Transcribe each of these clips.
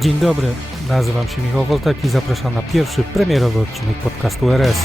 Dzień dobry, nazywam się Michał Woltek i zapraszam na pierwszy premierowy odcinek podcastu RS.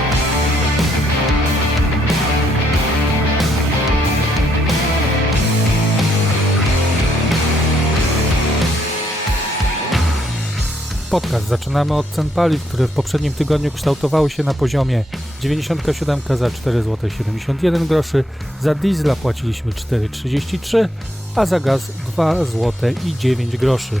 Podcast zaczynamy od cen paliw, które w poprzednim tygodniu kształtowały się na poziomie 97 za 4 zł 71 groszy, za diesla płaciliśmy 4,33, a za gaz 2 zł i 9 groszy.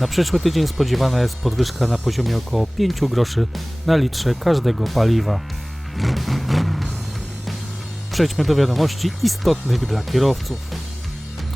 Na przyszły tydzień spodziewana jest podwyżka na poziomie około 5 groszy na litrze każdego paliwa. Przejdźmy do wiadomości istotnych dla kierowców.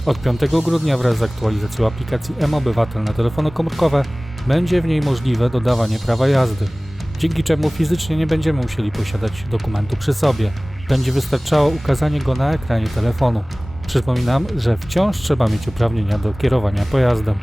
Od 5 grudnia wraz z aktualizacją aplikacji M-Obywatel na telefony komórkowe będzie w niej możliwe dodawanie prawa jazdy, dzięki czemu fizycznie nie będziemy musieli posiadać dokumentu przy sobie. Będzie wystarczało ukazanie go na ekranie telefonu. Przypominam, że wciąż trzeba mieć uprawnienia do kierowania pojazdem.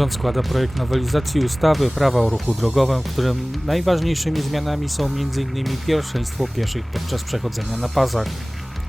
Rząd składa projekt nowelizacji ustawy Prawa o ruchu drogowym, w którym najważniejszymi zmianami są m.in. pierwszeństwo pieszych podczas przechodzenia na pasach.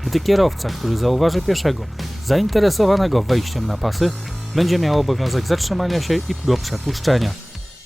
Gdy kierowca, który zauważy pieszego zainteresowanego wejściem na pasy, będzie miał obowiązek zatrzymania się i go przepuszczenia.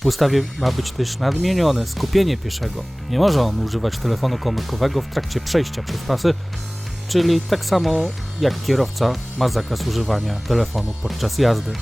W ustawie ma być też nadmienione skupienie pieszego. Nie może on używać telefonu komórkowego w trakcie przejścia przez pasy, czyli tak samo jak kierowca ma zakaz używania telefonu podczas jazdy.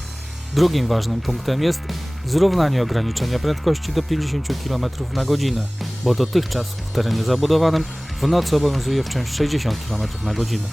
Drugim ważnym punktem jest zrównanie ograniczenia prędkości do 50 km na godzinę, bo dotychczas w terenie zabudowanym w nocy obowiązuje wciąż 60 km na godzinę.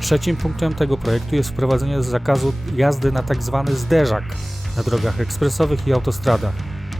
Trzecim punktem tego projektu jest wprowadzenie zakazu jazdy na tzw. zderzak na drogach ekspresowych i autostradach.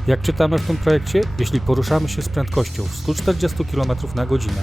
Jak czytamy w tym projekcie, jeśli poruszamy się z prędkością 140 km na godzinę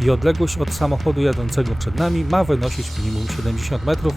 i odległość od samochodu jadącego przed nami ma wynosić minimum 70 metrów,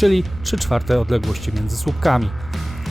czyli 3 czwarte odległości między słupkami.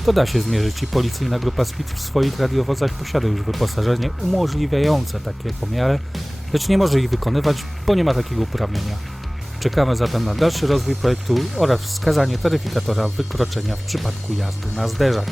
To da się zmierzyć i policyjna grupa SPID w swoich radiowozach posiada już wyposażenie umożliwiające takie pomiary, lecz nie może ich wykonywać, bo nie ma takiego uprawnienia. Czekamy zatem na dalszy rozwój projektu oraz wskazanie taryfikatora wykroczenia w przypadku jazdy na zderzak.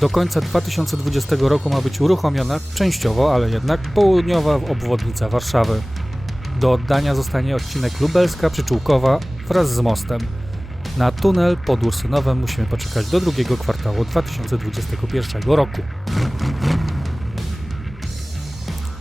Do końca 2020 roku ma być uruchomiona częściowo, ale jednak południowa obwodnica Warszawy. Do oddania zostanie odcinek Lubelska-Przyczółkowa wraz z mostem. Na tunel pod Ursynowem musimy poczekać do drugiego kwartału 2021 roku.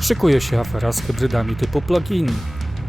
Szykuje się afera z hybrydami typu plug-in.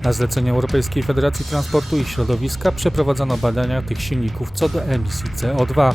Na zlecenie Europejskiej Federacji Transportu i Środowiska przeprowadzono badania tych silników co do emisji CO2.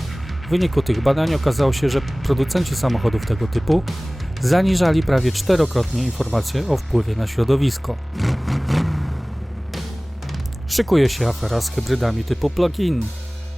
W wyniku tych badań okazało się, że producenci samochodów tego typu zaniżali prawie czterokrotnie informacje o wpływie na środowisko. Szykuje się afera z hybrydami typu plug-in.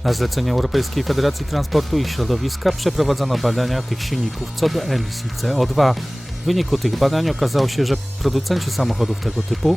Na zlecenie Europejskiej Federacji Transportu i Środowiska przeprowadzono badania tych silników co do emisji CO2. W wyniku tych badań okazało się, że producenci samochodów tego typu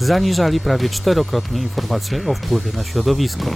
zaniżali prawie czterokrotnie informacje o wpływie na środowisko.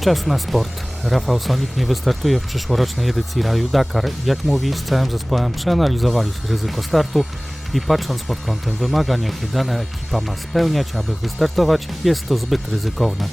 Czas na sport. Rafał Sonik nie wystartuje w przyszłorocznej edycji Raju Dakar. Jak mówi, z całym zespołem przeanalizowali ryzyko startu i patrząc pod kątem wymagań, jakie dana ekipa ma spełniać, aby wystartować, jest to zbyt ryzykowne.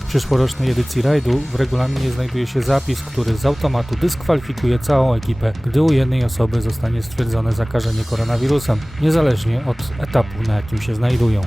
W przyszłorocznej edycji rajdu w regulaminie znajduje się zapis, który z automatu dyskwalifikuje całą ekipę, gdy u jednej osoby zostanie stwierdzone zakażenie koronawirusem, niezależnie od etapu, na jakim się znajdują.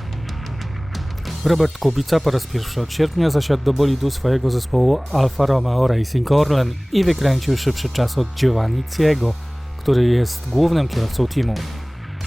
Robert Kubica po raz pierwszy od sierpnia zasiadł do bolidu swojego zespołu Alfa Romeo Racing Orlen i wykręcił szybszy czas od Giovanniciego, który jest głównym kierowcą teamu.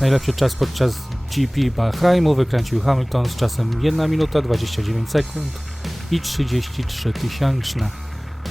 Najlepszy czas podczas GP Bahrajmu wykręcił Hamilton z czasem 1 minuta 29 sekund i 33 tysięczne.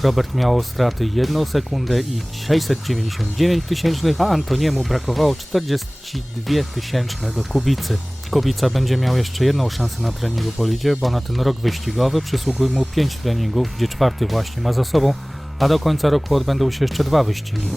Robert miał straty 1 sekundę i 699 tysięcznych, a Antoniemu brakowało 42 tysięczne do Kubicy. Kubica będzie miał jeszcze jedną szansę na treningu po lidzie, bo na ten rok wyścigowy przysługuje mu 5 treningów, gdzie czwarty właśnie ma za sobą, a do końca roku odbędą się jeszcze dwa wyścigi.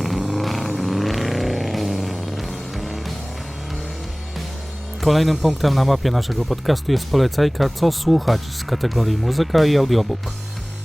Kolejnym punktem na mapie naszego podcastu jest polecajka co słuchać z kategorii muzyka i audiobook.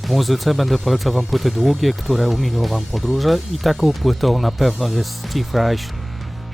W muzyce będę polecał Wam płyty długie, które umilą Wam podróże i taką płytą na pewno jest Steve Reich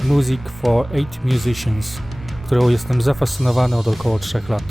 Music for Eight Musicians, którą jestem zafascynowany od około 3 lat.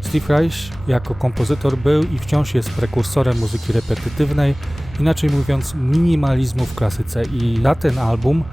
Steve Reich jako kompozytor był i wciąż jest prekursorem muzyki repetytywnej, inaczej mówiąc minimalizmu w klasyce i na ten album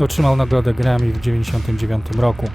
Otrzymał nagrodę Grammy w 1999 roku.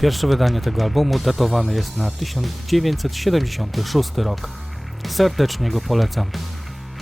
Pierwsze wydanie tego albumu datowane jest na 1976 rok. Serdecznie go polecam.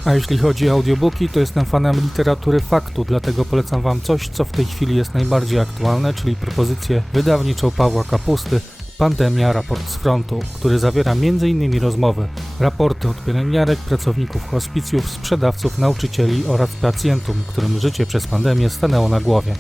A jeśli chodzi o audiobooki, to jestem fanem literatury faktu, dlatego polecam Wam coś, co w tej chwili jest najbardziej aktualne, czyli propozycję wydawniczą Pawła Kapusty Pandemia Raport z Frontu, który zawiera m.in. rozmowy, raporty od pielęgniarek, pracowników hospicjów, sprzedawców, nauczycieli oraz pacjentom, którym życie przez pandemię stanęło na głowie.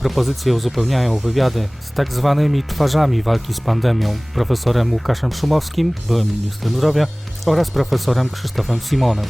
Propozycje uzupełniają wywiady z tak zwanymi twarzami walki z pandemią, profesorem Łukaszem Szumowskim, byłym ministrem zdrowia, oraz profesorem Krzysztofem Simonem.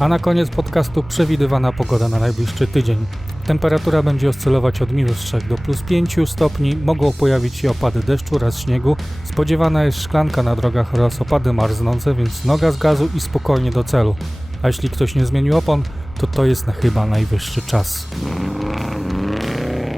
A na koniec podcastu przewidywana pogoda na najbliższy tydzień. Temperatura będzie oscylować od minus 3 do plus 5 stopni, mogą pojawić się opady deszczu oraz śniegu, spodziewana jest szklanka na drogach oraz opady marznące, więc noga z gazu i spokojnie do celu. A jeśli ktoś nie zmienił opon, to to jest na chyba najwyższy czas.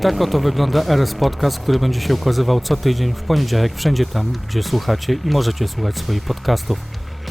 Tak oto wygląda RS Podcast, który będzie się ukazywał co tydzień w poniedziałek wszędzie tam, gdzie słuchacie i możecie słuchać swoich podcastów.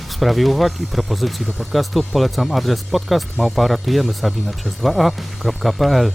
W sprawie uwag i propozycji do podcastów polecam adres podcast Sabinę przez 2a.pl.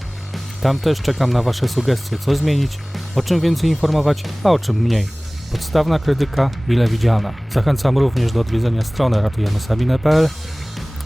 Tam też czekam na Wasze sugestie, co zmienić, o czym więcej informować, a o czym mniej. Podstawna krytyka mile widziana. Zachęcam również do odwiedzenia strony ratujemysabinę.pl.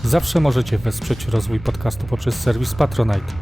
Zawsze możecie wesprzeć rozwój podcastu poprzez serwis Patronite.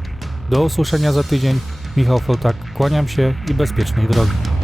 Do usłyszenia za tydzień. Michał Foltak, kłaniam się i bezpiecznej drogi.